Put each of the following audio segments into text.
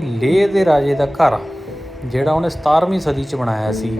ਇਹ ਲੇਹ ਦੇ ਰਾਜੇ ਦਾ ਘਰ ਜਿਹੜਾ ਉਹਨੇ 17ਵੀਂ ਸਦੀ ਚ ਬਣਾਇਆ ਸੀ।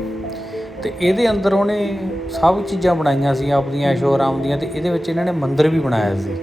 ਤੇ ਇਹਦੇ ਅੰਦਰ ਉਹਨੇ ਸਭ ਚੀਜ਼ਾਂ ਬਣਾਈਆਂ ਸੀ, ਆਪਦੀਆਂ ਐਸ਼ੋ ਦੀਆਂ, ਤੇ ਇਹਦੇ ਵਿੱਚ ਇਹਨਾਂ ਨੇ ਮੰਦਿਰ ਵੀ ਬਣਾਇਆ ਸੀ।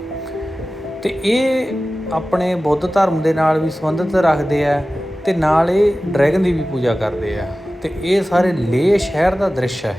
ਤੇ ਇਹ ਆਪਣੇ ਬੁੱਧ ਧਰਮ ਦੇ ਨਾਲ ਵੀ ਸੰਬੰਧਿਤ ਰੱਖਦੇ ਆ, ਤੇ ਨਾਲ ਇਹ ਡਰੈਗਨ ਦੀ ਵੀ ਪੂਜਾ ਕਰਦੇ ਆ। ਤੇ ਇਹ ਸਾਰੇ ਲੇਹ ਸ਼ਹਿਰ ਦਾ ਦ੍ਰਿਸ਼ ਹੈ।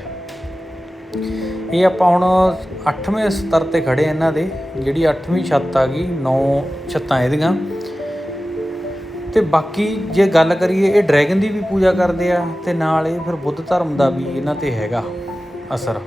ਇਹ ਆਪਾਂ ਹੁਣ 8ਵੇਂ ਸਤਰ ਤੇ ਖੜੇ ਇਹਨਾਂ ਦੇ, ਜਿਹੜੀ 8ਵੀਂ ਛੱਤ ਆ ਗਈ 9 ਛੱਤਾਂ ਇਹਦੀਆਂ। ਅਤੇ ਬਾਕੀ ਜੇ ਗੱਲ ਕਰੀਏ, ਇਹ ਡਰੈਗਨ ਦੀ ਵੀ ਪੂਜਾ ਕਰਦੇ ਆ ਅਤੇ ਨਾਲ ਇਹ ਫਿਰ ਬੁੱਧ ਧਰਮ ਦਾ ਵੀ ਇਹਨਾਂ ਤੇ ਹੈਗਾ ਅਸਰ।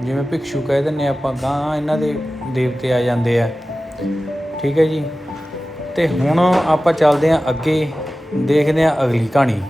ਜਿਵੇਂ ਭਿਕਸ਼ੂ ਕਹਿ ਦਿੰਨੇ ਆਪਾਂ, ਗਾਂ ਇਹਨਾਂ ਦੇ ਦੇਵਤੇ ਆ ਜਾਂਦੇ ਆ। ਠੀਕ ਹੈ ਜੀ? ਤੇ ਹੁਣ ਆਪਾਂ ਚੱਲਦੇ ਆ ਅੱਗੇ, ਦੇਖਦੇ ਆ ਅਗਲੀ ਕਹਾਣੀ।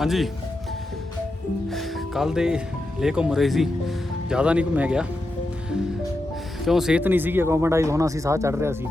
ਹਾਂਜੀ। ਕੱਲ ਦੇ ਲੇ ਘੁੰਮ ਰਹੇ ਸੀ, ਜ਼ਿਆਦਾ ਨਹੀਂ ਘੁੰਮਿਆ ਗਿਆ। ਕਿਉਂ ਸਿਹਤ ਨਹੀਂ ਸੀਗੀ ਅਕੋਮੋਡਾਈਜ਼ ਹੋਣਾ ਸੀ ਸਾਹ ਚੜ ਰਿਹਾ ਸੀ।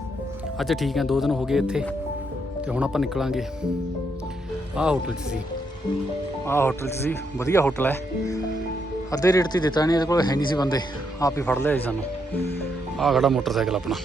ਅੱਜ ਠੀਕ ਹੈ, ਦੋ ਦਿਨ ਹੋ ਗਏ ਇੱਥੇ ਤੇ ਹੁਣ ਆਪਾਂ ਨਿਕਲਾਂਗੇ। ਆਹ ਹੋਟਲ 'ਚ ਸੀ। ਆਹ ਹੋਟਲ 'ਚ ਸੀ। ਵਧੀਆ ਹੋਟਲ ਹੈ। ਅੱਧੇ ਰੇਟ ਤੇ ਦਿੱਤਾ ਨਹੀਂ ਇਹਦੇ ਕੋਲ ਹੈ ਨਹੀਂ ਸੀ ਬੰਦੇ। ਆਪ ਹੀ ਫੜ ਲਿਆ ਸੀ ਸਾਨੂੰ। ਆਹ ਖੜਾ ਮੋਟਰਸਾਈਕਲ ਆਪਣਾ।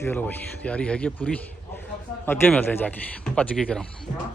ਚਲੋ ਬਈ, ਤਿਆਰੀ ਹੈਗੀ ਹੈ ਪੂਰੀ। ਅੱਗੇ ਮਿਲਦੇ ਹਾਂ ਜਾ ਕੇ। ਭੱਜ ਕੇ ਕਰਾਂ।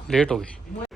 ਲੇਟ ਹੋ ਗਏ।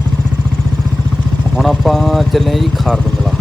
ਹੁਣ ਆਪਾਂ ਚੱਲੇ ਜੀ ਖਾਰਦੁੰਗਲਾ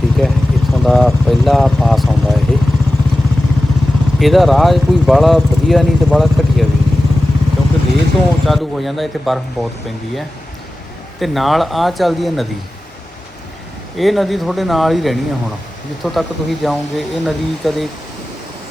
ਠੀਕ ਹੈ ਇੱਥੋਂ ਦਾ ਪਹਿਲਾ ਪਾਸ ਆਉਂਦਾ ਇਹ। ਇਹਦਾ ਰਾਹ ਕੋਈ ਬਾਲਾ ਵਧੀਆ ਨਹੀਂ ਤੇ ਬਾਲਾ ਘਟੀਆ ਵੀ ਨਹੀਂ। ਕਿਉਂਕਿ ਰੇਹ ਤੋਂ ਚਾਲੂ ਹੋ ਜਾਂਦਾ ਇੱਥੇ ਬਰਫ਼ ਬਹੁਤ ਪੈਂਦੀ ਹੈ। ਤੇ ਨਾਲ ਆ ਚੱਲਦੀ ਹੈ ਨਦੀ। ਇਹ ਨਦੀ ਤੁਹਾਡੇ ਨਾਲ ਹੀ ਰਹਿਣੀ ਹੈ ਹੁਣ। ਜਿੱਥੋਂ ਤੱਕ ਤੁਸੀਂ ਜਾਓਗੇ ਇਹ ਨਦੀ ਕਦੇ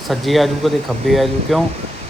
ਸੱਜੇ ਆਜੂ ਕਦੇ ਖੱਬੇ ਆਜੂ ਕਿਉਂ?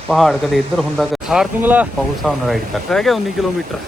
ਪਹਾੜ ਕਦੇ ਇੱਧਰ ਹੁੰਦਾ ਖਾਰਦੁੰਗਲਾ ਉਸ ਹਿਸਾਬ ਨਾਲ ਰਾਈਡ ਕਰ ਰਹਿ ਗਿਆ 19 ਕਿਲੋਮੀਟਰ।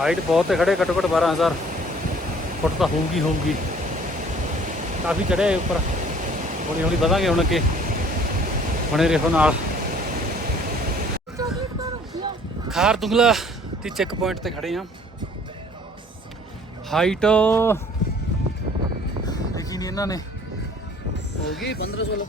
ਹਾਈਟ ਬਹੁਤ ਤੇ ਖੜੇ ਘੱਟੋ ਘੱਟ 12000 ਫੁੱਟ ਤਾਂ ਹੋਊਗੀ ਹੋਊਗੀ। ਕਾਫੀ ਚੜਿਆ ਉੱਪਰ। ਹੌਲੀ ਹੌਲੀ ਵਧਾਂਗੇ ਹੁਣ ਅੱਗੇ ਬਣੇ ਰਹੋ ਨਾਲ। ਖਾਰ ਦੁੰਗਲਾ ਦੀ ਚੈੱਕ ਪੁਆਇੰਟ ਤੇ ਖੜੇ ਆ ਹਾਈਟ ਦੇਖੀ ਨਹੀਂ ਇਹਨਾਂ ਨੇ। ਹੋ ਗਈ 15 16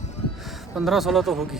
15 16 ਤਾਂ ਹੋਗੀ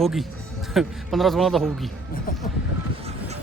ਹੋਗੀ 15 16 ਤਾਂ ਹੋਗੀ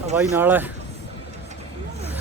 ਹਵਾਈ ਨਾਲ ਹੈ।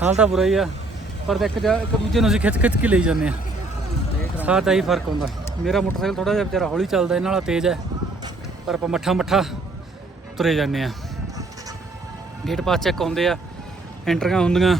ਹਾਲ ਤਾਂ ਬੁਰਾ ਹੀ ਆ, ਪਰ ਇੱਕ ਜਾ- ਇੱਕ ਦੂਜੇ ਨੂੰ ਅਸੀਂ ਖਿੱਚ ਖਿੱਚ ਕੇ ਲਈ ਜਾਂਦੇ ਆ। ਸਾਹ ਦਾ ਹੀ ਫ਼ਰਕ ਹੁੰਦਾ ਮੇਰਾ ਮੋਟਰਸਾਈਕਲ ਥੋੜਾ ਜਿਹਾ ਵਿਚਾਰਾ ਹੌਲੀ ਚੱਲਦਾ, ਇਹਨਾਂ ਵਾਲਾ ਤੇਜ਼ ਹੈ, ਪਰ ਆਪਾਂ ਮੱਠਾ ਮੱਠਾ ਤੁਰੇ ਜਾਂਦੇ ਆ। ਗੇਟ ਪਾਸ ਚੈੱਕ ਹੁੰਦੇ ਆ ਐਂਟਰੀਆਂ ਹੁੰਦੀਆਂ,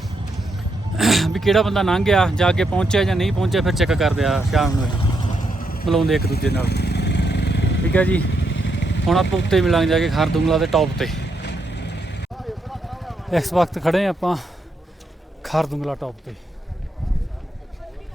ਵੀ ਕਿਹੜਾ ਬੰਦਾ ਲੰਘ ਗਿਆ, ਜਾ ਕੇ ਪਹੁੰਚਿਆ ਜਾਂ ਨਹੀਂ ਪਹੁੰਚਿਆ, ਫਿਰ ਚੈੱਕ ਕਰਦੇ ਆ ਸ਼ਾਮ ਨੂੰ ਮਿਲਾਉਂਦੇ ਇੱਕ ਦੂਜੇ ਨਾਲ। ਠੀਕ ਹੈ ਜੀ, ਹੁਣ ਆਪਾਂ ਉੱਤੇ ਮਿਲਾਂਗੇ ਜਾ ਕੇ ਖਾਰਦੁੰਗਲਾ ਦੇ ਟੌਪ ਤੇ। ਇਸ ਵਕਤ ਖੜੇ ਹਾਂ ਆਪਾਂ। ਖਾਰਦੁੰਗਲਾ ਟਾਪ ਤੇ।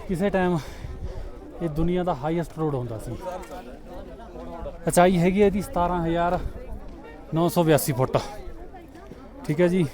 ਕਿਸੇ ਟਾਈਮ ਇਹ ਦੁਨੀਆ ਦਾ ਹਾਈਐਸਟ ਰੋਡ ਹੁੰਦਾ ਸੀ। ਉਚਾਈ ਹੈਗੀ ਇਹਦੀ 17982 ਫੁੱਟ। ਠੀਕ ਹੈ ਜੀ।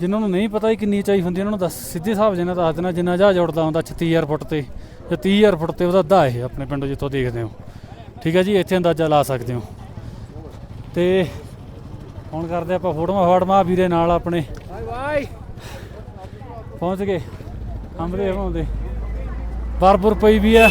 ਜਿਨ੍ਹਾਂ ਨੂੰ ਨਹੀਂ ਪਤਾ ਕਿੰਨੀ ਉਚਾਈ ਹੁੰਦੀ, ਉਹਨਾਂ ਨੂੰ ਦੱਸ, ਸਿੱਧੇ ਹਿਸਾਬ ਜਿੰਨਾ ਦੱਸ ਦੇਣਾ, ਜਿੰਨਾ ਜਹਾਜ਼ ਉੜਦਾ ਹੁੰਦਾ 36000 ਫੁੱਟ ਤੇ, ਜਾਂ 30000 ਫੁੱਟ ਤੇ ਉਹਦਾ ਅੱਧਾ ਇਹ ਆਪਣੇ ਪਿੰਡੋਂ ਜਿੱਥੋਂ ਦੇਖਦੇ ਹੋ। ਠੀਕ ਹੈ ਜੀ, ਇੱਥੇ ਅੰਦਾਜ਼ਾ ਲਾ ਸਕਦੇ ਹੋ। ਤੇ ਹੁਣ ਕਰਦੇ ਆਪਾਂ ਫੋਟੋਆਂ ਫਾੜਮਾ ਵੀਰੇ ਨਾਲ ਆਪਣੇ। Bye bye. ਪਹੁੰਚ ਗਏ। ਅੰਬ ਦੇ। ਹਵਾਉਂਦੇ ਬਰਬਰ ਪਈ ਵੀ ਆ।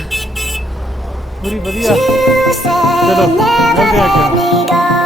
ਪੂਰੀ ਵਧੀਆ। ਚਲੋ ਮਿਲਦੇ ਆ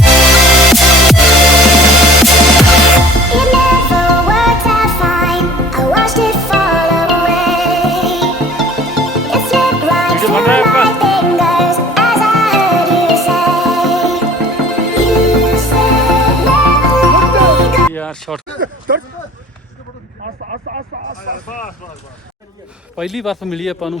ਬੱਸ ਮਿਲੀ ਆਪਾਂ ਨੂੰ।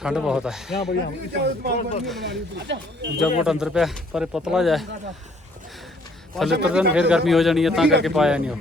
ਠੰਡ ਬਹੁਤ ਹੈ ਹਾਂ ਬਈ ਹਾਂ। ਦੂਜਾ ਕੋਟ ਅੰਦਰ ਪਿਆ ਪਰ ਇਹ ਪਤਲਾ ਜਿਹਾ ਹੈ। ਥੱਲੇ ਉਤਰਦੇ ਨੂੰ ਫੇਰ ਗਰਮੀ ਹੋ ਜਾਣੀ ਹੈ ਤਾਂ ਕਰਕੇ ਪਾਇਆ ਨਹੀਂ ਉਹ।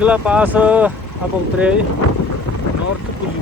ਲਿੰਗਲਾ ਪਾਸ ਆਪਾਂ ਉਤਰੇ ਜੀ ਨਾਰਥ ਪੁਲੀ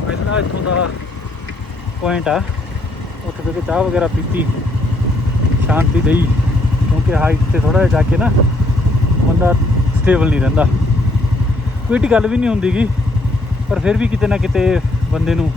ਪਹਿਲਾਂ ਇੱਥੋਂ ਦਾ ਪੁਆਇੰਟ ਆ। ਉੱਥੇ ਬੈ ਕੇ ਚਾਹ ਵਗੈਰਾ ਪੀਤੀ, ਸ਼ਾਂਤੀ ਲਈ ਕਿਉਂਕਿ ਹਾਈਟ ਤੇ ਥੋੜਾ ਜਿਹਾ ਜਾ ਕੇ ਨਾ ਬੰਦਾ ਸਟੇਬਲ ਨਹੀਂ ਰਹਿੰਦਾ। ਕੋਈ ਢੀ ਗੱਲ ਵੀ ਨਹੀਂ ਹੁੰਦੀਗੀ ਪਰ ਫਿਰ ਵੀ ਕਿਤੇ ਨਾ ਕਿਤੇ ਬੰਦੇ ਨੂੰ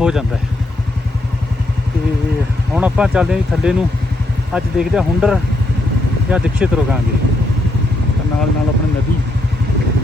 ਹੋ ਜਾਂਦਾ ਹੈ। ਤੇ ਹੁਣ ਆਪਾਂ ਚੱਲਦੇ ਹਾਂ ਜੀ ਥੱਲੇ ਨੂੰ। ਅੱਜ ਦੇਖਦੇ ਹਾਂ ਹੁੰਡਰ ਜਾਂ ਦੀਕਸ਼ਿਤ ਰੁਕਾਂਗੇ। ਤਾਂ ਨਾਲ ਨਾਲ ਆਪਣੀ ਨਦੀ।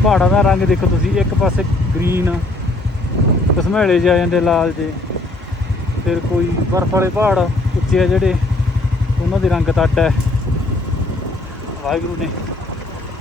ਪਹਾੜਾਂ ਦਾ ਰੰਗ ਦੇਖੋ ਤੁਸੀਂ ਇੱਕ ਪਾਸੇ ਗ੍ਰੀਨ ਕਸਮੇਲੇ ਜਿਹੇ ਆ ਜਾਂਦੇ ਲਾਲ ਜੇ ਫਿਰ ਕੋਈ ਬਰਫ਼ ਵਾਲੇ ਪਹਾੜ ਉੱਚੇ ਆ ਜਿਹੜੇ ਉਹਨਾਂ ਦੇ ਰੰਗ ਤੱਟ ਹੈ। ਵਾਹਿਗੁਰੂ ਨੇ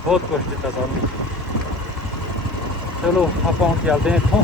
ਬਹੁਤ ਕੁਝ ਦਿੱਤਾ ਸਾਨੂੰ। ਚਲੋ ਆਪਾਂ ਹੁਣ ਚੱਲਦੇ ਹਾਂ ਇੱਥੋਂ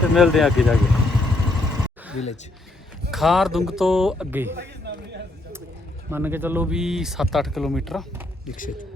ਤੇ ਮਿਲਦੇ ਹਾਂ ਅੱਗੇ ਜਾ ਕੇ। ਵਿਲੇਜ ਖਾਰ ਦੁੰਗ ਤੋਂ ਅੱਗੇ। ਮੰਨ ਕੇ ਚੱਲੋ ਵੀ 7-8 ਕਿਲੋਮੀਟਰ ਦੀਕਸ਼ਿਤ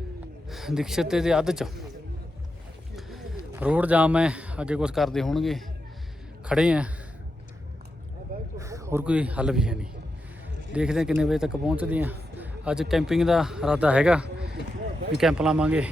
ਦੀਕਸ਼ਿਤ ਦੇ ਅੱਧ ਚ। ਰੋਡ ਜਾਮ ਹੈ, ਅੱਗੇ ਕੁਝ ਕਰਦੇ ਹੋਣਗੇ। ਖੜੇ ਆ ਹੋਰ ਕੋਈ ਹੱਲ ਵੀ ਹੈ ਨਹੀਂ। ਦੇਖਦੇ ਹਾਂ ਕਿੰਨੇ ਵਜੇ ਤੱਕ ਪਹੁੰਚਦੇ ਆ ਅੱਜ ਕੈਂਪਿੰਗ ਦਾ ਇਰਾਦਾ ਹੈਗਾ ਵੀ ਕੈਂਪ ਲਾਵਾਂਗੇ।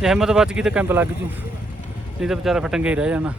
ਜੇ ਹਿੰਮਤ ਬਚ ਗਈ ਤਾਂ ਕੈਂਪ ਲੱਗ ਜੂ। ਨਹੀਂ ਤਾਂ ਵਿਚਾਰਾ ਫਟੰਗੇ ਹੀ ਰਹਿ ਜਾਣਾ।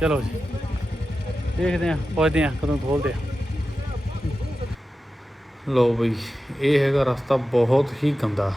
ਚਲੋ ਜੀ। ਦੇਖਦੇ ਆ ਪੁੱਛਦੇ ਆ ਕਦੋਂ ਖੋਲਦੇ ਆ ਲਓ ਬਈ, ਇਹ ਹੈਗਾ ਰਸਤਾ ਬਹੁਤ ਹੀ ਗੰਦਾ।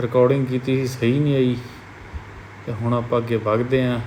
ਰਿਕਾਰਡਿੰਗ ਕੀਤੀ ਸੀ, ਸਹੀ ਨਹੀਂ ਆਈ। ਤੇ ਹੁਣ ਆਪਾਂ ਅੱਗੇ ਵਗਦੇ ਆਂ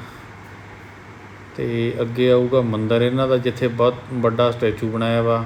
ਤੇ ਅੱਗੇ ਆਊਗਾ ਮੰਦਰ, ਇਹਨਾਂ ਦਾ ਜਿੱਥੇ ਬਹੁਤ ਵੱਡਾ ਸਟੈਚੂ ਬਣਾਇਆ ਵਾ।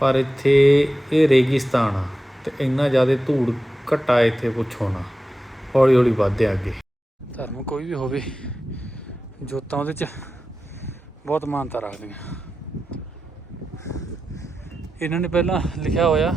ਪਰ ਇੱਥੇ ਇਹ ਰੇਗਿਸਤਾਨ ਆ, ਤੇ ਇੰਨਾ ਜ਼ਿਆਦਾ ਧੂੜ ਘਟਾ ਇੱਥੇ ਪੁੱਛੋ ਨਾ। ਹੌਲੀ ਹੌਲੀ ਵੱਧਦੇ ਆ ਅੱਗੇ। ਧਰਮ ਕੋਈ ਵੀ ਹੋਵੇ, ਜੋਤਾਂ ਉਹਦੇ ਚ ਬਹੁਤ ਮਾਨਤਾ ਰੱਖਦੀਆਂ ਇਹਨਾਂ ਨੇ ਪਹਿਲਾਂ ਲਿਖਿਆ ਹੋਇਆ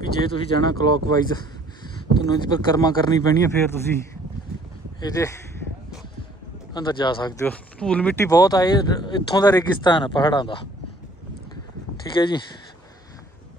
ਕਿ ਜੇ ਤੁਸੀਂ ਜਾਣਾ ਕਲੌਕਵਾਈਜ਼ ਤੁਹਾਨੂੰ ਇਹਦੀ ਪਰਿਕਰਮਾ ਕਰਨੀ ਪੈਣੀ ਹੈ ਫਿਰ ਤੁਸੀਂ ਇਹਦੇ ਅੰਦਰ ਜਾ ਸਕਦੇ ਹੋ। ਧੂਲ ਮਿੱਟੀ ਬਹੁਤ ਆਏ ਇੱਥੋਂ ਦਾ ਰੇਗਿਸਤਾਨ ਆ, ਪਹਾੜਾਂ ਦਾ। ਠੀਕ ਹੈ ਜੀ।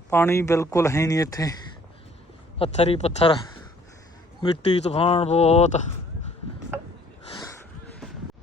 ਪਾਣੀ ਬਿਲਕੁਲ ਹੈ ਨਹੀਂ ਇੱਥੇ। ਪੱਥਰ ਹੀ ਪੱਥਰ ਮਿੱਟੀ ਤੂਫਾਨ ਬਹੁਤ।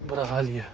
ਬੁਰਾ ਹਾਲ ਹੀ ਹੈ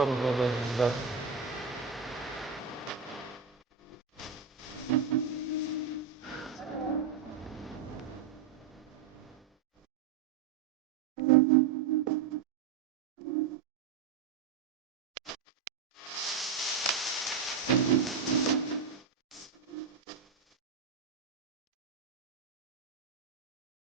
sorumluluğunda.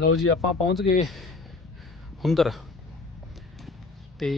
ਲਓ ਜੀ, ਆਪਾਂ ਪਹੁੰਚ ਗਏ ਹੁੰਦਰ। ਤੇ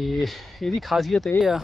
ਇਹਦੀ ਖਾਸੀਅਤ ਇਹ ਆ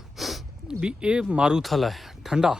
ਵੀ ਇਹ ਮਾਰੂਥਲ ਹੈ ਠੰਡਾ।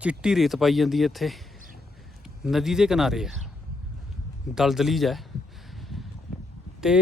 ਚਿੱਟੀ ਰੇਤ ਪਾਈ ਜਾਂਦੀ ਹੈ ਇੱਥੇ। ਨਦੀ ਦੇ ਕਿਨਾਰੇ ਹੈ ਦਲਦਲੀ ਹੈ ਤੇ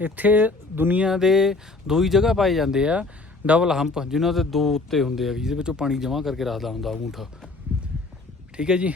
ਇੱਥੇ ਦੁਨੀਆ ਦੇ ਦੋ ਹੀ ਜਗ੍ਹਾ ਪਾਏ ਜਾਂਦੇ ਆ, ਡਬਲ ਹੰਪ, ਜਿਨ੍ਹਾਂ ਦੇ ਦੋ ਉੱਤੇ ਹੁੰਦੇ ਆ, ਜਿਹਦੇ ਵਿੱਚੋਂ ਪਾਣੀ ਜਮ੍ਹਾਂ ਕਰਕੇ ਰੱਖਦਾ ਹੁੰਦਾ ਊਂਠ ਠੀਕ ਹੈ ਜੀ।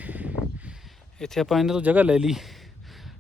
ਇੱਥੇ ਆਪਾਂ ਇਹਨਾਂ ਤੋਂ ਜਗ੍ਹਾ ਲੈ ਲਈ।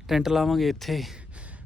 ਟੈਂਟ ਲਾਵਾਂਗੇ ਇੱਥੇ।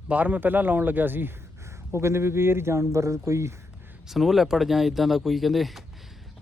ਬਾਹਰ ਮੈਂ ਪਹਿਲਾਂ ਲਾਉਣ ਲੱਗਿਆ ਸੀ। ਉਹ ਕਹਿੰਦੇ ਵੀ ਕਈ ਵਾਰੀ ਜਾਨਵਰ ਕੋਈ ਸਨੋ ਲੈਪੜ ਜਾਂ ਇਦਾਂ ਦਾ ਕੋਈ ਕਹਿੰਦੇ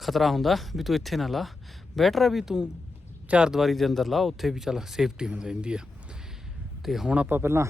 ਖਤਰਾ ਹੁੰਦਾ ਵੀ ਤੂੰ ਇੱਥੇ ਨਾ ਲਾ। ਬੈਟਰ ਆ ਵੀ ਤੂੰ ਚਾਰ ਦੀਵਾਰੀ ਦੇ ਅੰਦਰ ਲਾ, ਉੱਥੇ ਵੀ ਚੱਲ ਸੇਫਟੀ ਹੁੰਦੀ ਰਹਿੰਦੀ ਆ। ਤੇ ਹੁਣ ਆਪਾਂ ਪਹਿਲਾਂ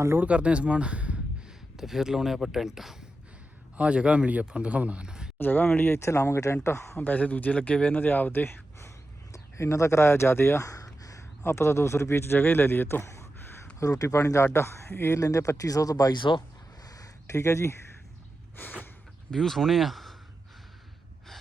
ਅਨਲੋਡ ਕਰਦੇ ਹਾਂ ਸਮਾਨ ਤੇ ਫਿਰ ਲਾਉਣੇ ਆਪਾਂ ਟੈਂਟ। ਆਹ ਜਗ੍ਹਾ ਮਿਲੀ ਆਪਾਂ ਨੂੰ ਦਿਖਾਉਣਾ ਤੁਹਾਨੂੰ ਜਗ੍ਹਾ ਮਿਲੀ ਇੱਥੇ ਲਾਵਾਂਗੇ ਟੈਂਟ। ਵੈਸੇ ਦੂਜੇ ਲੱਗੇ ਹੋਏ ਇਹਨਾਂ ਦੇ ਆਪਦੇ। ਇਹਨਾਂ ਦਾ ਕਿਰਾਇਆ ਜ਼ਿਆਦੇ ਆ। ਆਪਾਂ ਤਾਂ 200 ਰੁਪਏ ਚ ਜਗ੍ਹਾ ਹੀ ਲੈ ਲਈ ਇਹ ਤੋਂ ਰੋਟੀ ਪਾਣੀ ਦਾ ਅੱਡ ਇਹ ਲੈਂਦੇ 2500 ਤੋਂ 2200 ਠੀਕ ਹੈ ਜੀ। ਵਿਊ ਸੋਹਣੇ ਆ।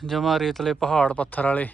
ਜਮਾ ਰੇਤਲੇ ਪਹਾੜ ਪੱਥਰ ਵਾਲੇ,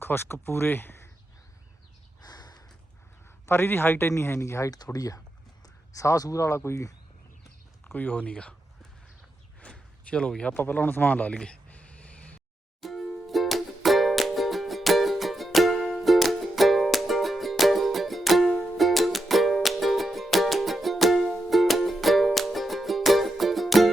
ਖੁਸ਼ਕ ਪੂਰੇ। ਪਰ ਇਹਦੀ ਹਾਈਟ ਇੰਨੀ ਹੈ ਨਹੀਂ ਹਾਈਟ ਥੋੜੀ ਆ। ਸਾਹ ਸੂਰ ਵਾਲਾ ਕੋਈ ਕੋਈ ਉਹ ਨਹੀਂਗਾ ਚਲੋ ਜੀ, ਆਪਾਂ ਪਹਿਲਾਂ ਹੁਣ ਸਮਾਨ ਲਾ ਲਈਏ।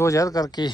ਜੱਦੋ ਜਹਿਦ ਕਰਕੇ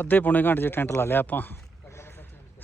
ਅੱਧੇ ਪੌਣੇ ਘੰਟੇ 'ਚ ਟੈਂਟ ਲਾ ਲਿਆ ਆਪਾਂ।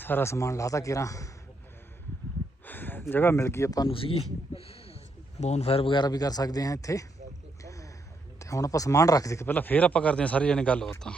ਸਾਰਾ ਸਮਾਨ ਲਾਤਾ ਕਿਰਾਂ। ਜਗ੍ਹਾ ਮਿਲ ਗਈ ਆਪਾਂ ਨੂੰ ਸੀਗੀ। ਬੋਨ ਫਾਇਰ ਵਗੈਰਾ ਵੀ ਕਰ ਸਕਦੇ ਹਾਂ ਇੱਥੇ। ਤੇ ਹੁਣ ਆਪਾਂ ਸਮਾਨ ਰੱਖ ਦੇ ਕੇ ਪਹਿਲਾਂ ਫੇਰ ਆਪਾਂ ਕਰਦੇ ਹਾਂ, ਸਾਰੇ ਜਣੇ ਗੱਲਬਾਤਾਂ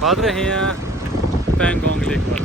ਵੱਧ ਰਹੇ ਹਾਂ ਪੈਂਗੋਂਗ ਲੇਕ ਵੱਲ।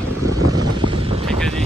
ਠੀਕ ਹੈ ਜੀ।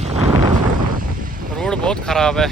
ਰੋਡ ਬਹੁਤ ਖਰਾਬ ਹੈ।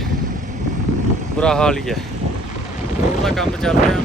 ਬੁਰਾ ਹਾਲ ਹੀ ਹੈ। ਰੋਡ ਦਾ ਕੰਮ ਚੱਲ ਰਿਹਾ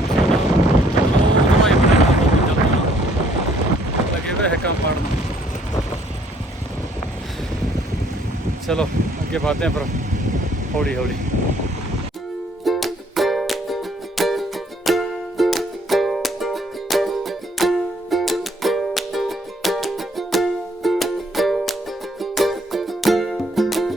ਲੱਗੇ ਹੋਏ ਹੈ ਕੰਮ ਪਾੜਨ ਚਲੋ, ਅੱਗੇ ਵਧਦੇ ਹਾਂ ਪਰ ਹੌਲੀ ਹੌਲੀ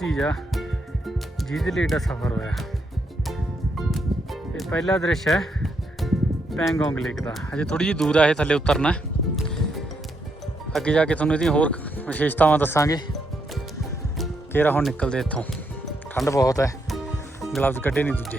ਚੀਜ਼ ਆ, ਜਿਹਦੇ ਲਈ ਏਡਾ ਸਫ਼ਰ ਹੋਇਆ। ਇਹ ਪਹਿਲਾ ਦ੍ਰਿਸ਼ ਹੈ ਪੈਂਗੋਂਗ ਲੇਕ ਦਾ। ਅਜੇ ਥੋੜੀ ਜਿਹੀ ਦੂਰ ਆ, ਇਹ ਥੱਲੇ ਉਤਰਨਾ। ਅੱਗੇ ਜਾ ਕੇ ਤੁਹਾਨੂੰ ਇਹਦੀਆਂ ਹੋਰ ਵਿਸ਼ੇਸ਼ਤਾਵਾਂ ਦੱਸਾਂਗੇ। ਕਿਹੜਾ ਹੁਣ ਨਿਕਲਦੇ ਇੱਥੋਂ। ਠੰਡ ਬਹੁਤ ਹੈ, ਗਲਵਜ਼ ਕੱਢੇ ਨਹੀਂ ਦੂਜੇ।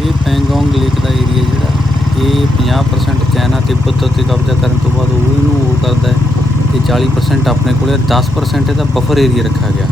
ਇਹ ਪੈਂਗੋਂਗ ਲੇਕ ਦਾ ਏਰੀਆ ਜਿਹੜਾ, ਇਹ 50% ਚਾਈਨਾ ਤਿੱਬਤ 'ਤੇ ਕਬਜ਼ਾ ਕਰਨ ਤੋਂ ਬਾਅਦ ਉਹ ਇਹਨੂੰ ਉਹ ਕਰਦਾ ਹੈ। ਤੇ 40% ਆਪਣੇ ਕੋਲੇ 10% ਇਹਦਾ ਬਫਰ ਏਰੀਆ ਰੱਖਿਆ ਗਿਆ,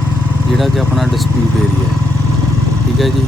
ਜਿਹੜਾ ਕਿ ਆਪਣਾ ਡਿਸਪਿਊਟ ਏਰੀਆ ਹੈ। ਠੀਕ ਹੈ ਜੀ?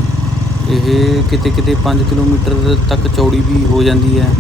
ਇਹ ਕਿਤੇ ਕਿਤੇ 5 ਕਿਲੋਮੀਟਰ ਤੱਕ ਚੌੜੀ ਵੀ ਹੋ ਜਾਂਦੀ ਹੈ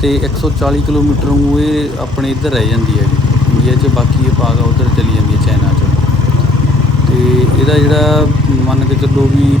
ਤੇ 140 ਕਿਲੋਮੀਟਰ ਨੂੰ ਇਹ ਆਪਣੇ ਇੱਧਰ ਰਹਿ ਜਾਂਦੀ ਹੈ ਜੀ। ਇੰਡੀਆ 'ਚ ਬਾਕੀ ਇਹ ਭਾਗ ਉਧਰ ਚਲੀ ਜਾਂਦੀ ਹੈ, ਚਾਈਨਾ 'ਚ। ਤੇ ਇਹਦਾ ਜਿਹੜਾ ਮੰਨ ਕੇ ਚੱਲੋ ਵੀ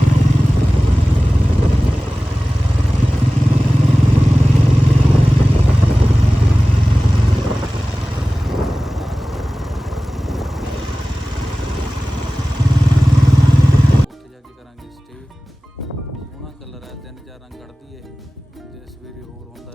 ਕਲਰ ਰੰਗ ਕੱਢਦੀ ਹੈ ਇਹ। ਜੇ ਸਵੇਰੇ ਹੋਰ ਹੁੰਦਾ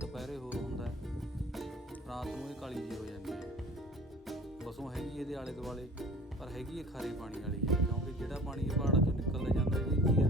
ਦੁਪਹਿਰੇ ਹੋਰ ਹੁੰਦਾ ਰਾਤ ਨੂੰ ਇਹ ਕਾਲੀ ਜੀ ਹੋ ਜਾਂਦੀ ਹੈ। ਬਸੋਂ ਹੈਗੀ ਇਹਦੇ ਆਲੇ ਦੁਆਲੇ, ਪਰ ਹੈਗੀ ਇਹ ਖਾਰੇ ਪਾਣੀ ਵਾਲੀ ਹੈ, ਕਿਉਂਕਿ ਜਿਹੜਾ ਪਾਣੀ ਇਹ ਪਹਾੜਾਂ ਚੋਂ ਨਿਕਲਦਾ ਜਾਂਦਾ ਇਹ ਕੀ ਹੈ,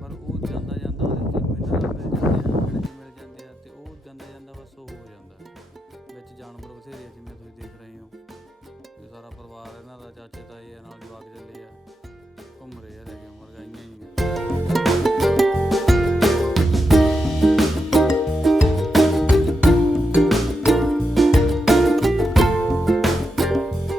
ਪਰ ਉਹ ਜਾਂਦਾ ਜਾਂਦਾ ਉਹਦੇ ਵਿੱਚ ਮਿਨਰਲ ਮਿਲ ਜਾਂਦੇ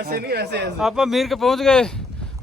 ਐਸੇ ਨਹੀਂ ਐਸੇ ਐਸੇ। ਆਪਾਂ ਮੀਰਕ ਪਹੁੰਚ ਗਏ।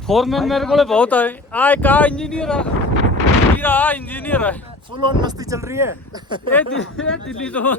ਫੋਰਮੈਨ ਮੇਰੇ ਕੋਲੇ ਬਹੁਤ ਆਏ। ਆ ਇੱਕ ਆ ਇੰਜੀਨੀਅਰ ਆ। ਵੀਰ ਆ ਇੰਜੀਨੀਅਰ ਆ। ਸੁਲੋਨ ਮਸਤੀ ਚੱਲ ਰਹੀ ਹੈ। ਇਹ ਦਿ- ਇਹ ਦਿੱਲੀ ਤੋਂ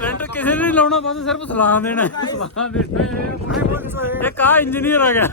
ਟੈਂਟ ਕਿਸੇ ਨੇ ਨਹੀਂ ਲਾਉਣਾ ਬਸ ਸਿਰਫ ਸਲਾਮ ਦੇਣਾ ਸਲਾਮ ਦੇਣਾ ਇਹ ਕਾ ਇੰਜੀਨੀਅਰ ਆ ਗਿਆ।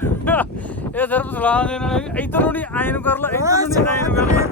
ਇਹ ਸਿਰਫ ਸਲਾਮ ਦੇਣ ਵਾਲਾ ਇਧਰ ਨੂੰ ਨਹੀਂ ਆਇਨ ਕਰ ਲੈ ਇਧਰ ਨੂੰ ਨਹੀਂ ਆਇਨ ਕਰ ਲੈ।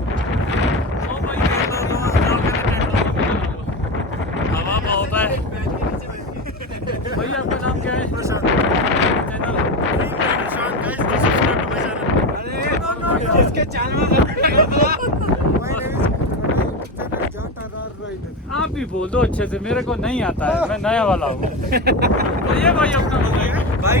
बोल दो अच्छे से मेरे को नहीं आता है मैं नया वाला हूँ तो ये भाई अपना बताइए भाई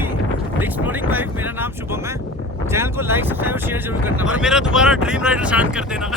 एक्सप्लोरिंग वाइफ मेरा नाम शुभम है चैनल को लाइक सब्सक्राइब और शेयर जरूर करना और मेरा दोबारा ड्रीम राइडर स्टार्ट कर देना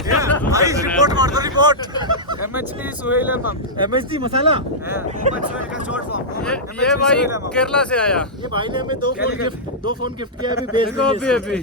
भाई रिपोर्ट मार दो report MHD Suhel MM MHD मसाला मोहम्मद सुहेल का शॉर्ट फॉर्म ये ये भाई केरला से आया ये भाई ने हमें दो फोन गिफ्ट दो फोन गिफ्ट किया अभी भेज देखो अभी अभी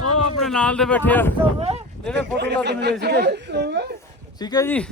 ਉਹ ਆਪਣੇ ਨਾਲ ਦੇ ਬੈਠੇ ਆ ਜਿਹੜੇ ਫੋਟੋ ਲਾ ਕੇ ਮਿਲੇ ਸੀਗੇ ਠੀਕ ਹੈ ਜੀ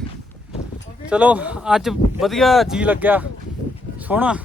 ਚਲੋ, ਅੱਜ ਵਧੀਆ ਜੀ ਲੱਗਿਆ। ਸੋਹਣਾ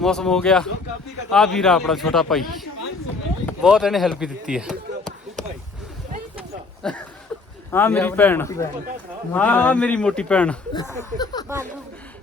ਮੌਸਮ ਹੋ ਗਿਆ। ਆ ਵੀਰਾ ਆਪਣਾ ਛੋਟਾ ਭਾਈ। ਬਹੁਤ ਇਹਨੇ ਹੈਲਪ ਦਿੱਤੀ ਹੈ। ਹਾਂ ਮੇਰੀ ਭੈਣ। ਹਾਂ ਮੇਰੀ ਮੋਟੀ ਭੈਣ।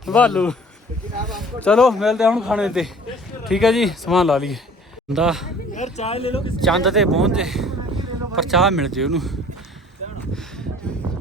ਬਾਲੂ। ਚਲੋ, ਮਿਲਦੇ ਹਾਂ ਹੁਣ ਖਾਣੇ ਤੇ। ਠੀਕ ਹੈ ਜੀ, ਸਮਾਨ ਲਾ ਲਈਏ। ਦਾ ਚੰਦ ਤੇ ਪਹੁੰਚੇ ਪਰ ਚਾਹ ਮਿਲ ਜੇ ਉਹਨੂੰ।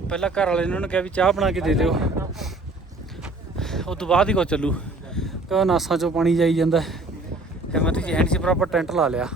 ਪਹਿਲਾਂ ਘਰ ਵਾਲੇ ਨੇ ਉਹਨੂੰ ਕਿਹਾ ਵੀ ਚਾਹ ਬਣਾ ਕੇ ਦੇ ਦਿਓ। ਉਸ ਤੋਂ ਬਾਅਦ ਹੀ ਕੋ ਚੱਲੂ। ਕਿਉਂ ਨਾਸਾਂ ਚੋਂ ਪਾਣੀ ਜਾਈ ਜਾਂਦਾ। ਹਿੰਮਤ ਜੀ ਹੈ ਨਹੀਂ ਸੀ ਪਰ ਆਪਾਂ ਟੈਂਟ ਲਾ ਲਿਆ।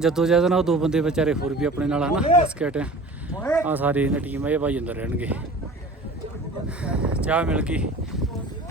ਜਦੋਂ ਜਦ ਨਾ ਉਹ ਦੋ ਬੰਦੇ ਵਿਚਾਰੇ ਹੋਰ ਵੀ ਆਪਣੇ ਨਾਲ ਹਨਾ ਬਸਕਟ ਆ ਸਾਰੇ ਇਹਨਾਂ ਟੀਮ ਇਹ ਭਾਈ ਅੰਦਰ ਰਹਿਣਗੇ। ਚਾਹ ਮਿਲ ਗਈ।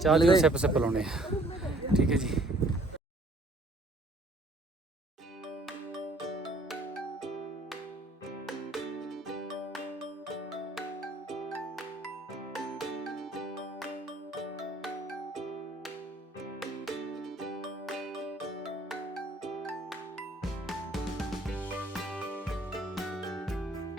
ਚਾਹ ਦੇ ਸਿਪ ਸਿਪ ਲਾਉਣੇ ਆ। ਠੀਕ ਹੈ ਜੀ।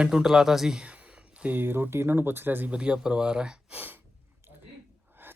ਟੈਂਟ ਟੁੰਟ ਲਾਤਾ ਸੀ ਤੇ ਰੋਟੀ ਇਹਨਾਂ ਨੂੰ ਪੁੱਛ ਲਿਆ ਸੀ ਵਧੀਆ ਪਰਿਵਾਰ ਹੈ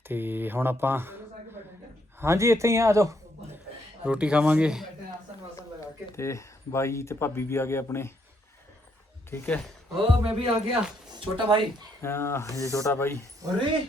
ਤੇ ਹੁਣ ਆਪਾਂ ਹਾਂਜੀ ਇੱਥੇ ਹੀ ਆ ਜਾਓ। ਰੋਟੀ ਖਾਵਾਂਗੇ। ਤੇ ਬਾਈ ਤੇ ਭਾਬੀ ਵੀ ਆ ਗਏ ਆਪਣੇ। ਠੀਕ ਹੈ? ਓ ਮੈਂ ਵੀ ਆ ਗਿਆ। ਛੋਟਾ ਭਾਈ। ਹਾਂ ਇਹ ਛੋਟਾ ਭਾਈ। ਅਰੇ।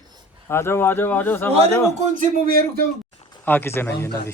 ਆ ਜਾਓ ਆ ਜਾਓ ਆ ਜਾਓ ਸਭ ਆ ਜਾਓ। ਕੌਣ ਸੀ ਮੂਵੀ ਰੁਕ ਆ ਕਿਚਨ ਹੈ ਇਹਨਾਂ ਦੀ।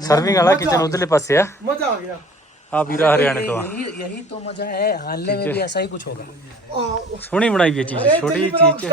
ਸਰਵਿੰਗ ਵਾਲਾ ਕਿਚਨ ਉਧਰਲੇ ਪਾਸੇ ਆ। ਮਜ਼ਾ ਆ ਗਿਆ। ਆ ਵੀਰਾ ਹਰਿਆਣੇ ਤੋਂ ਆ यही यही तो मजा है हालने में भी ऐसा ही कुछ होगा ਸੋਹਣੀ ਬਣਾਈ ਵੀ ਇਹ ਚੀਜ਼ ਛੋਟੀ ਜਿਹੀ ਚੀਜ਼ ਚ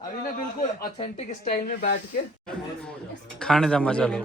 अभी ना बिल्कुल ऑथेंटिक स्टाइल में बैठ के ਖਾਣੇ ਦਾ ਮਜ਼ਾ ਲਓ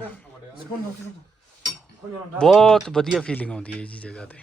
ਬਹੁਤ ਵਧੀਆ ਫੀਲਿੰਗ ਆਉਂਦੀ ਹੈ ਜੀ ਜਗ੍ਹਾ ਤੇ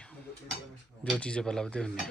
ਜੋ ਚੀਜ਼ਾਂ ਆਪਾਂ ਲੱਭਦੇ ਹੁੰਦੇ ਹਾਂ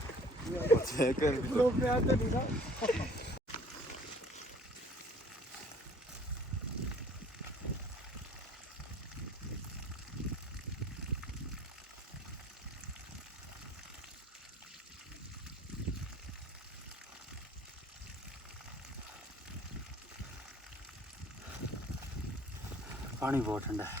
ਪਾਣੀ ਬਹੁਤ ਠੰਡਾ ਹੈ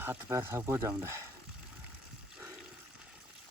ਹੱਥ ਪੈਰ ਸਭ ਕੁਝ ਜੰਮਦਾ ਹੈ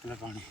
ਲੈ ਪਾਣੀ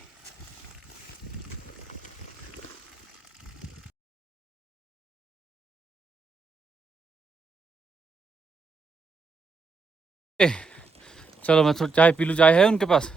चलो मैं थोड़ा चाय पी लूँ चाय है उनके पास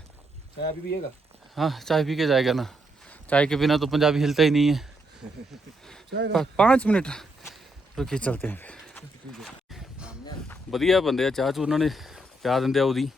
चाय अभी पिएगा हाँ चाय पी के जाएगा ना चाय के बिना तो पंजाबी हिलता ही नहीं है पा- पाँच मिनट रुकिए चलते हैं ਵਧੀਆ ਬੰਦੇ ਆ, ਚਾਹ 'ਚ ਉਹਨਾਂ ਨੇ ਚਾਹ ਦਿੰਦੇ ਆ ਉਹਦੀ,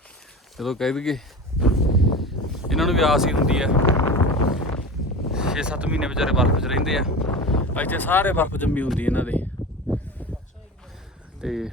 ਜਦੋਂ ਕਹਿ ਦਈਏ। ਇਹਨਾਂ ਨੂੰ ਵੀ ਆਸ ਹੀ ਹੁੰਦੀ ਆ। 6-7 ਮਹੀਨੇ ਵਿਚਾਰੇ ਬਰਫ਼ 'ਚ ਰਹਿੰਦੇ ਆ। ਇੱਥੇ ਸਾਰੇ ਬਰਫ਼ ਜੰਮੀ ਹੁੰਦੀ ਇਹਨਾਂ ਦੇ। ਤੇ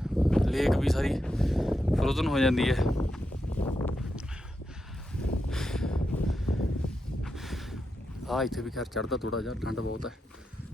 ਲੇਕ ਵੀ ਸਾਰੀ ਫਰੋਜ਼ਨ ਹੋ ਜਾਂਦੀ ਹੈ ਆ ਇੱਥੇ ਵੀ ਖੈਰ ਚੜਦਾ ਥੋੜਾ ਜਿਹਾ, ਠੰਡ ਬਹੁਤ ਹੈ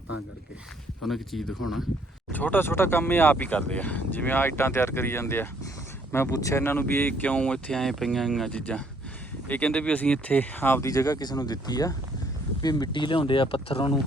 ਤਾਂ ਕਰਕੇ ਤੁਹਾਨੂੰ ਇੱਕ ਚੀਜ਼ ਦਿਖਾਉਣਾ। ਛੋਟਾ ਛੋਟਾ ਕੰਮ ਇਹ ਆਪ ਹੀ ਕਰਦੇ ਆ। ਜਿਵੇਂ ਆ ਇੱਟਾਂ ਤਿਆਰ ਕਰੀ ਜਾਂਦੇ ਆ। ਮੈਂ ਪੁੱਛਿਆ ਇਹਨਾਂ ਨੂੰ ਵੀ ਇਹ ਕਿਉਂ ਇੱਥੇ ਐ ਪਈਆਂ ਹੋਈਆਂ ਚੀਜ਼ਾਂ? ਇਹ ਕਹਿੰਦੇ ਵੀ ਅਸੀਂ ਇੱਥੇ ਆਪਦੀ ਜਗ੍ਹਾ ਕਿਸੇ ਨੂੰ ਦਿੱਤੀ ਆ, ਵੀ ਮਿੱਟੀ ਲਿਆਉਂਦੇ ਆ, ਪੱਥਰਾਂ ਨੂੰ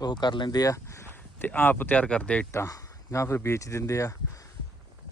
ਉਹ ਕਰ ਲੈਂਦੇ ਆ ਤੇ ਆਪ ਤਿਆਰ ਕਰਦੇ ਆ ਇੱਟਾਂ, ਜਾਂ ਫਿਰ ਵੇਚ ਦਿੰਦੇ ਆ।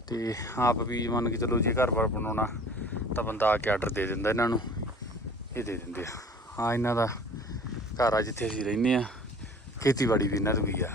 ਤੇ ਆਪ ਵੀ ਮੰਨ ਕੇ ਚਲੋ ਜੇ ਘਰ ਬਾਰ ਬਣਾਉਣਾ, ਤਾਂ ਬੰਦਾ ਆ ਕੇ ਆਰਡਰ ਦੇ ਦਿੰਦਾ ਇਹਨਾਂ ਨੂੰ, ਇਹ ਦੇ ਦਿੰਦੇ ਆ। ਹਾਂ, ਇਹਨਾਂ ਦਾ ਘਰ ਆ ਜਿੱਥੇ ਅਸੀਂ ਰਹਿੰਦੇ ਆ, ਖੇਤੀਬਾੜੀ ਵੀ ਇਹਨਾਂ ਦੀ ਵੀ ਆ।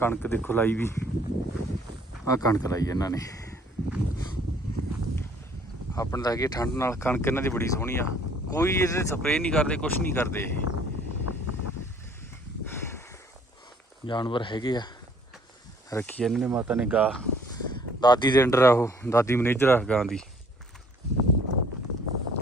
ਕਣਕ ਦੇਖੋ ਲਾਈ ਵੀ। ਆ ਕਣਕ ਲਾਈ ਇਹਨਾਂ ਨੇ। ਆਪਣੇ ਤਾਂ ਹੈਗੀ ਠੰਡ ਨਾਲ ਕਣਕ ਇਹਨਾਂ ਦੀ ਬੜੀ ਸੋਹਣੀ ਆ। ਕੋਈ ਇਹਦੇ ਸਪਰੇਅ ਨਹੀਂ ਕਰਦੇ, ਕੁਛ ਨਹੀਂ ਕਰਦੇ ਇਹ। ਜਾਨਵਰ ਹੈਗੇ ਆ। ਰੱਖੀ ਇਹਨਾਂ ਨੇ ਮਾਤਾ ਨੇ ਗਾ। ਦਾਦੀ ਦੇ ਅੰਡਰ ਆ ਉਹ, ਦਾਦੀ ਮੈਨੇਜਰ ਆ ਗਾਂ ਦੀ।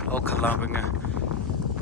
ਉਹ ਖੱਲਾਂ ਪਈਆਂ।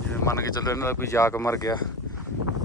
ਜਿਵੇਂ ਮੰਨ ਕੇ ਚੱਲੋ ਇਹਨਾਂ ਦਾ ਕੋਈ ਜਾਕ ਮਰ ਗਿਆ,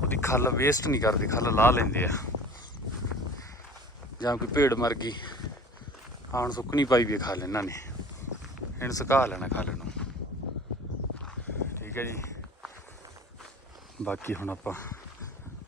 ਉਹਦੀ ਖੱਲ ਵੇਸਟ ਨਹੀਂ ਕਰਦੇ, ਖੱਲ ਲਾਹ ਲੈਂਦੇ ਆ। ਜਾਂ ਕੋਈ ਭੇਡ ਮਰ ਗਈ ਆਣ ਸੁੱਕਣੀ ਪਾਈ ਵੀ ਖਾ ਲੈਣਾ ਨੇ ਇਹਨੂੰ ਸੁਕਾ ਲੈਣਾ ਖੱਲ ਨੂੰ। ਠੀਕ ਹੈ ਜੀ। ਬਾਕੀ ਹੁਣ ਆਪਾਂ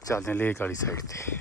ਚੱਲਦੇ ਹਾਂ ਲੇਕ ਵਾਲੀ ਸਾਈਡ ਤੇ।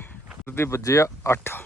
ਉਹਦੇ ਵੱਜੇ ਆ 8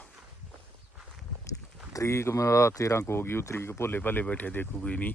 ਤਰੀਕ ਮੇਰਾ 13 ਕੋ ਗਈ, ਉਹ ਤਰੀਕ ਭੋਲੇ ਭਾਲੇ ਬੈਠੇ ਦੇਖੂਗੀ ਨਹੀਂ।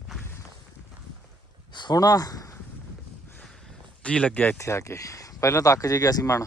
ਸੋਹਣਾ ਜੀ ਲੱਗਿਆ ਇੱਥੇ ਆ ਕੇ। ਪਹਿਲਾਂ ਤੱਕ ਜੇ ਗਿਆ ਸੀ ਮਨ।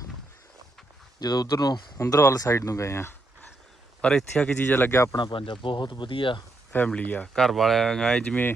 ਜਦੋਂ ਉਧਰ ਨੂੰ ਹੁੰਦਰ ਵਾਲ ਸਾਈਡ ਨੂੰ ਗਏ ਆ। ਪਰ ਇੱਥੇ ਆ ਕੇ ਜੀਜਾ ਲੱਗਿਆ ਆਪਣਾ ਪੰਜਾ। ਬਹੁਤ ਵਧੀਆ ਫੈਮਿਲੀ ਆ। ਘਰ ਵਾਲਿਆਂ ਐ ਜਿਵੇਂ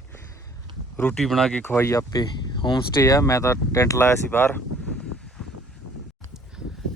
ਰੋਟੀ ਬਣਾ ਕੇ ਖਵਾਈ ਆਪੇ। ਹੋਮ ਸਟੇ ਆ। ਮੈਂ ਤਾਂ ਟੈਂਟ ਲਾਇਆ ਸੀ ਬਾਹਰ।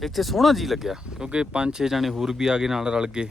ਇੱਥੇ ਸੋਹਣਾ ਜੀ ਲੱਗਿਆ, ਕਿਉਂਕਿ ਪੰਜ ਛੇ ਜਾਣੇ ਹੋਰ ਵੀ ਆ ਗਏ ਨਾਲ ਰਲ ਗਏ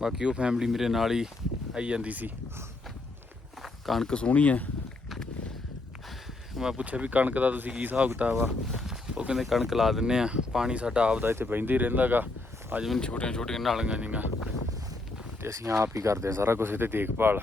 ਬਾਕੀ ਉਹ ਫੈਮਿਲੀ ਮੇਰੇ ਨਾਲ ਹੀ ਆਈ ਜਾਂਦੀ ਸੀ। ਕਣਕ ਸੋਹਣੀ ਹੈ ਮੈਂ ਪੁੱਛਿਆ ਵੀ ਕਣਕ ਦਾ ਤੁਸੀਂ ਕੀ ਹਿਸਾਬ ਕਿਤਾਬ ਆ? ਉਹ ਕਹਿੰਦੇ ਕਣਕ ਲਾ ਦਿੰਨੇ ਆ। ਪਾਣੀ ਸਾਡਾ ਆਪਦਾ ਇੱਥੇ ਬਹਿੰਦਾ ਹੀ ਰਹਿੰਦਾਗਾ ਅੱਜ ਵੀ ਛੋਟੀਆਂ ਛੋਟੀਆਂ ਨਾਲੀਆਂ ਜੀਆਂ ਤੇ ਅਸੀਂ ਆਪ ਹੀ ਕਰਦੇ ਆ ਸਾਰਾ ਕੁਝ ਇਹਦੇ ਦੇਖਭਾਲ।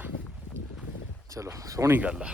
ਚਲੋ, ਸੋਹਣੀ ਗੱਲ ਆ।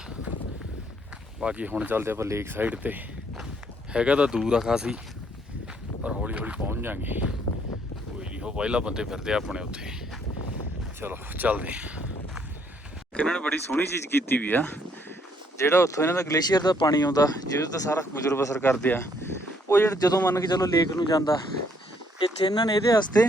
ਬਾਕੀ ਹੁਣ ਚੱਲਦੇ ਆਪਾਂ ਲੇਕ ਸਾਈਡ ਤੇ। ਹੈਗਾ ਤਾਂ ਦੂਰ ਆ ਖਾਸੀ, ਪਰ ਹੌਲੀ ਹੌਲੀ ਪਹੁੰਚ ਜਾਾਂਗੇ। ਕੋਈ ਨਹੀਂ ਉਹ ਪਹਿਲਾਂ ਬੰਦੇ ਫਿਰਦੇ ਆਪਣੇ ਉੱਥੇ। ਚਲੋ, ਚੱਲਦੇ ਹਾਂ। ਇਹਨਾਂ ਨੇ ਬੜੀ ਸੋਹਣੀ ਚੀਜ਼ ਕੀਤੀ ਵੀ ਆ। ਜਿਹੜਾ ਉੱਥੋਂ ਇਹਨਾਂ ਦਾ ਗਲੇਸ਼ੀਅਰ ਦਾ ਪਾਣੀ ਆਉਂਦਾ, ਜਿਹਦੇ ਤੋਂ ਸਾਰਾ ਗੁਜ਼ਰ ਬਸਰ ਕਰਦੇ ਆ। ਉਹ ਜਿਹੜਾ ਜਦੋਂ ਮੰਨ ਕੇ ਚਲੋ ਲੇਕ ਨੂੰ ਜਾਂਦਾ ਇੱਥੇ ਇਹਨਾਂ ਨੇ ਇਹਦੇ ਵਾਸਤੇ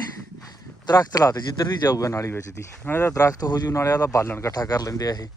ਦਰਖਤ ਲਾਤੇ, ਜਿੱਧਰ ਦੀ ਜਾਊਗਾ ਨਾਲੀ ਵਿੱਚ ਦੀ। ਨਾਲੇ ਦਾ ਦਰਖਤ ਹੋ ਜੂ, ਨਾਲੇ ਆਦਾ ਬਾਲਣ ਇਕੱਠਾ ਕਰ ਲੈਂਦੇ ਆ ਇਹ।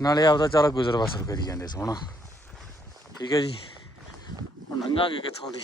ਨਾਲੇ ਆਪਦਾ ਚੱਲ ਗੁਜ਼ਰ ਬਸਰ ਕਰੀ ਜਾਂਦੇ ਸੋਹਣਾ। ਠੀਕ ਹੈ ਜੀ। ਹੁਣ ਲੰਘਾਂਗੇ ਕਿੱਥੋਂ ਦੀ?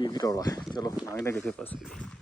ਇਹ ਵੀ ਰੌਲਾ। ਚਲੋ, ਲੰਘਦੇ ਕਿਤੇ ਪਾਸੇ। भाई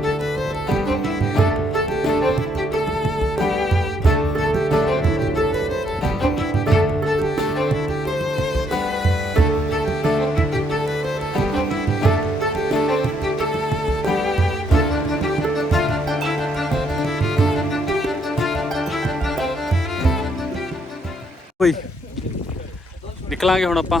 निकलांगे ਹੁਣ ਆਪਾਂ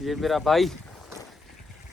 ये मेरा भाई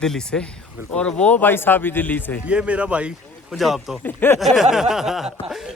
दिल्ली से और वो भाई साहब भी दिल्ली से ये मेरा भाई पंजाब तो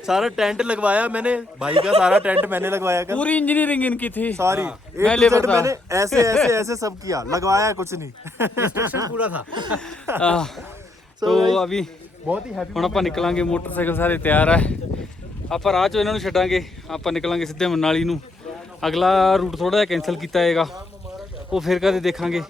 सारा टेंट लगवाया मैंने भाई का सारा टेंट मैंने लगवाया कल पूरी इंजीनियरिंग इनकी थी सारी मैं A to लेबर Z था। मैंने ऐसे ऐसे ऐसे सब किया लगवाया कुछ नहीं पूरा था ਆਹ, ਤੋ ਅਭੀ बहुत ही हैप्पी ਹੁਣ ਆਪਾਂ ਨਿਕਲਾਂਗੇ ਮੋਟਰਸਾਈਕਲ ਸਾਰੇ ਤਿਆਰ ਆ ਆਪਾਂ ਰਾਹ ਚੋਂ ਇਹਨਾਂ ਨੂੰ ਛੱਡਾਂਗੇ ਆਪਾਂ ਨਿਕਲਾਂਗੇ ਸਿੱਧੇ ਮਨਾਲੀ ਨੂੰ ਅਗਲਾ ਰੂਟ ਥੋੜਾ ਜਿਹਾ ਕੈਨਸਲ ਕੀਤਾ ਹੈਗਾ ਉਹ ਫਿਰ ਕਦੇ ਦੇਖਾਂਗੇ।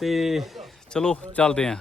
ਤੇ ਚਲੋ, ਚੱਲਦੇ ਆਂ।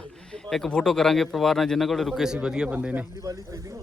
ਇੱਕ ਫੋਟੋ ਕਰਾਂਗੇ, ਪਰਿਵਾਰ ਨਾਲ, ਜਿਨ੍ਹਾਂ ਕੋਲ ਰੁਕੇ ਸੀ, ਵਧੀਆ ਬੰਦੇ ਨੇ।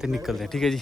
ਤੇ ਨਿਕਲਦੇ ਠੀਕ ਹੈ ਜੀ?